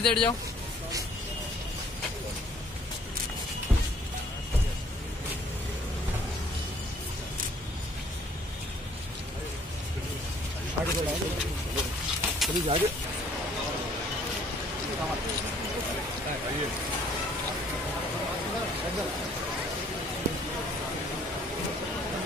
पानी चढ़ जाओ।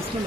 इसमें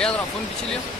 voy a dar un pichilio.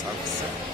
作戦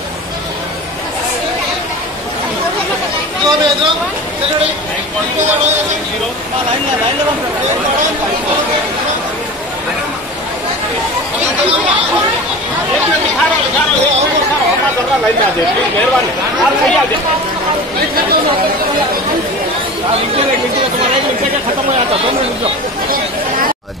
आज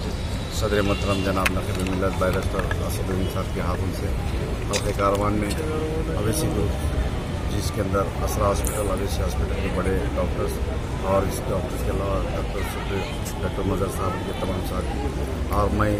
सदर मोहतरम जनाब नकीब मिलत बैरस्तर असदुद्दीन साहब के हाथों से हल्के कारवान में अवैसी को जिसके अंदर असरा हॉस्पिटल अवेसी हॉस्पिटल के बड़े डॉक्टर्स और इस डॉक्टर्स के अलावा डॉक्टर डॉक्टर मजर साहब के तमाम साथ। और मैं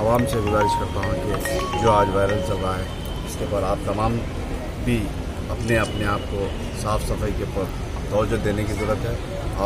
आवाम से गुजारिश करता हूँ कि जो आज वायरल चल रहा है, इसके ऊपर आप तमाम भी अपने अपने आप को साफ़ सफ़ाई के ऊपर तोजह देने की ज़रूरत है।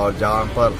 और जहाँ पर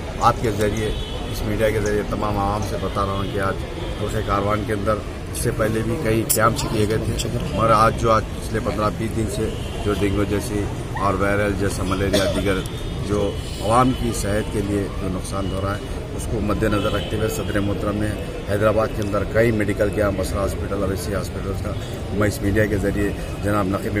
आपके ज़रिए, इस मीडिया के ज़रिए तमाम आवाम से बता रहा हूँ कि आज दूसरे कारवान के अंदर इससे पहले भी कई कैंप्स किए गए थे। और आज जो आज पिछले पंद्रह, बीस दिन से जो डेंगू जैसी और वायरल जैसा मलेरिया, दीगर जो आवाम की सेहत के लिए जो नुकसान हो रहा है, उसको मद्देनज़र रखते हुए सदर मोहतरम ने हैदराबाद के अंदर कई medical camp Asra hospital Owaisi hospital का मैं इस मीडिया के ज़रिए जनाब नकीब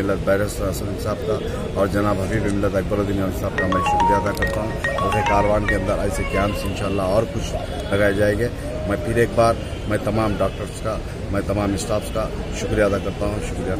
मिलत असद साहब का और जनाब हबीब मिलत अकबरुद्दीन साहब का मैं शुक्रिया अदा करता हूँ। और कारवान के अंदर ऐसे कैंप्स इंशाल्लाह और कुछ लगाए जाएँगे। मैं फिर एक बार मैं तमाम डॉक्टर्स का मैं तमाम स्टाफ का शुक्रिया अदा करता हूँ शुक्रिया।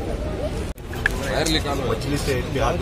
मजलिस इतिहाद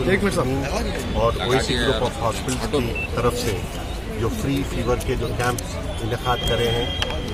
और ओएसी ग्रुप ऑफ़ हॉस्पिटल की तरफ़ से जो फ्री फीवर के जो कैंप इनका करे हैं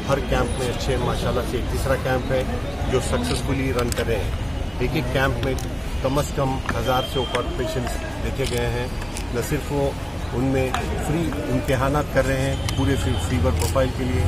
हर कैंप में अच्छे माशाल्लाह से एक तीसरा कैंप है जो सक्सेसफुली रन कर रहे हैं। एक एक कैंप में कम से कम हज़ार से ऊपर पेशेंट्स देखे गए हैं। न सिर्फ़ वो उनमें फ्री इम्तहान कर रहे हैं पूरे फीवर प्रोफ़ाइल के लिए।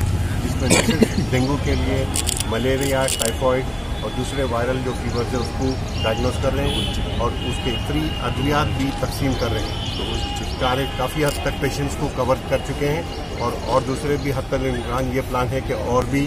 जिसमें डेंगू के लिए मलेरिया, टाइफॉइड और दूसरे वायरल जो फीवर है, उसको डायग्नोस कर रहे हैं और उसके फ्री अद्वियात भी तकसीम कर रहे हैं। तो उस कार्य काफ़ी हद तक पेशेंट्स को कवर कर चुके हैं और और दूसरे भी हद तक इम्कान ये प्लान है कि और भी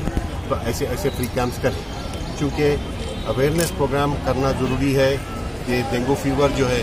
तो ऐसे ऐसे फ्री कैंप्स करें। क्योंकि अवेयरनेस प्रोग्राम करना ज़रूरी है कि डेंगू फीवर जो है,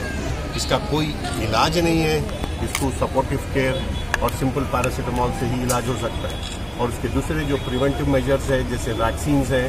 इसका कोई इलाज नहीं है, इसको सपोर्टिव केयर और सिंपल पैरासीटामॉल से ही इलाज हो सकता है। और उसके दूसरे जो प्रिवेंटिव मेजर्स है जैसे वैक्सीन्स हैं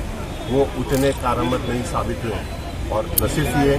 वो उतने कारगर नहीं साबित हुए और न सिर्फ़ ये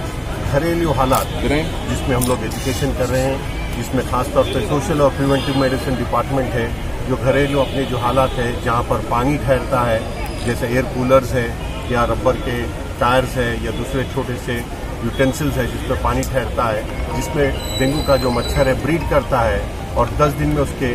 घरेलू हालात जिसमें हम लोग एजुकेशन कर रहे हैं जिसमें खासतौर पर सोशल और प्रिवेंटिव मेडिसिन डिपार्टमेंट है जो घरेलू अपने जो हालात है जहाँ पर पानी ठहरता है जैसे एयर कूलर्स है या रबर के टायर्स है या दूसरे छोटे से यूटेंसिल्स है जिसमें पानी ठहरता है जिसमें डेंगू का जो मच्छर है ब्रीड करता है और 10 दिन में उसके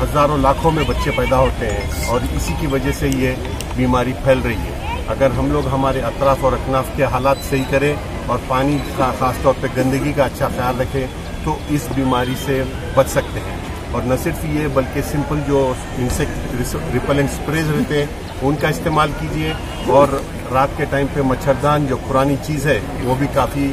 हज़ारों लाखों में बच्चे पैदा होते हैं और इसी की वजह से ये बीमारी फैल रही है। अगर हम लोग हमारे अतराफ और अकनाफ के हालात सही करें और पानी का, खासतौर पर गंदगी का अच्छा ख्याल रखें तो इस बीमारी से बच सकते हैं। और न सिर्फ़ ये, बल्कि सिंपल जो इंसेक्ट रिपेलेंट स्प्रेज रहते हैं, उनका इस्तेमाल कीजिए। और रात के टाइम पे मच्छरदान जो पुरानी चीज़ है, वो भी काफ़ी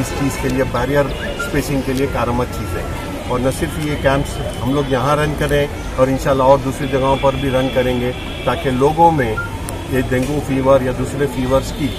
इस चीज़ के लिए बैरियर स्पेसिंग के लिए कारगर चीज़ है। और न सिर्फ़ ये कैंप्स हम लोग यहाँ रन करें और इन और दूसरी जगहों पर भी रन करेंगे ताकि लोगों में ये डेंगू फीवर या दूसरे फीवर्स की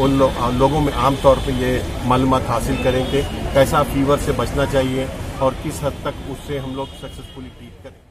उन लो, लोगों में आमतौर पर ये मालूम हासिल करें कि कैसा फीवर से बचना चाहिए और किस हद तक उससे हम लोग सक्सेसफुली ट्रीट करें।